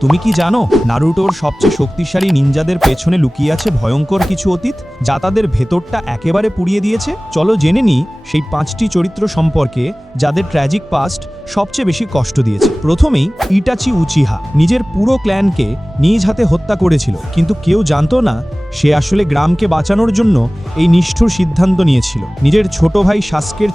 তুমি কি জানো নারুটোর সবচেয়ে শক্তিশালী নিনজাদের পেছনে লুকিয়ে আছে ভয়ঙ্কর কিছু অতীত, যা তাদের ভেতরটা একেবারে পুড়িয়ে দিয়েছে? চলো জেনে নিই সেই পাঁচটি চরিত্র সম্পর্কে, যাদের ট্র্যাজিক পাস্ট সবচেয়ে বেশি কষ্ট দিয়েছে। প্রথমেই ইটাচি উচিহা, নিজের পুরো ক্ল্যানকে নিজ হাতে হত্যা করেছিল। কিন্তু কেউ জানতো না, সে আসলে গ্রামকে বাঁচানোর জন্য এই নিষ্ঠুর সিদ্ধান্ত নিয়েছিল। নিজের ছোট ভাই শাস্কের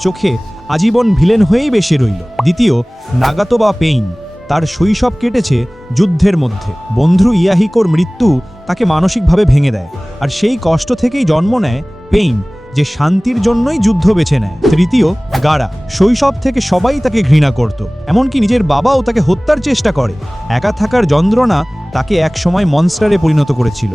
চোখে আজীবন ভিলেন হয়েই বেশি রইল। দ্বিতীয় নাগাতো বা পেইন। তার শৈশব কেটেছে যুদ্ধের মধ্যে। বন্ধু ইয়াহিকোর মৃত্যু তাকে মানসিকভাবে ভেঙে দেয় আর সেই কষ্ট থেকেই জন্ম নেয় পেইন, যে শান্তির জন্যই যুদ্ধ বেছে নেয়। তৃতীয়, গাড়া। শৈশব থেকে সবাই তাকে ঘৃণা করত, এমনকি নিজের বাবাও তাকে হত্যার চেষ্টা করে। একা থাকার যন্ত্রণা তাকে একসময় মনস্টারে পরিণত করেছিল।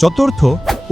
চতুর্থ,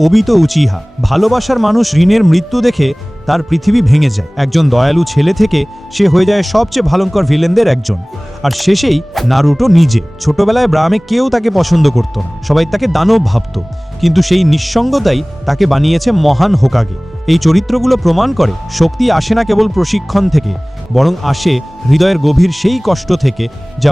অবিত উচিহা। ভালোবাসার মানুষ ঋণের মৃত্যু দেখে তার পৃথিবী ভেঙে যায়। একজন দয়ালু ছেলে থেকে সে হয়ে যায় সবচেয়ে ভালঙ্কর ভিলেনদের একজন। আর শেষেই নারুটো নিজে। ছোটবেলায় ব্রামে কেউ তাকে পছন্দ করত না। সবাই তাকে দানব ভাবত। কিন্তু সেই নিঃসঙ্গতাই তাকে বানিয়েছে মহান হোকাগে। এই চরিত্রগুলো প্রমাণ করে, শক্তি আসে না কেবল প্রশিক্ষণ থেকে। বরং আসে হৃদয়ের গভীর সেই কষ্ট থেকে যা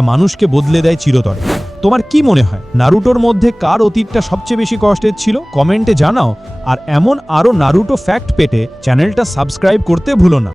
মানুষকে বদলে দেয় চিরতরে। তোমার কি মনে হয়, নারুটোর মধ্যে কার অতীতটা সবচেয়ে বেশি কষ্টের ছিল? কমেন্টে জানাও। আর এমন আরও নারুটো ফ্যাক্ট পেটে চ্যানেলটা সাবস্ক্রাইব করতে ভুলো না।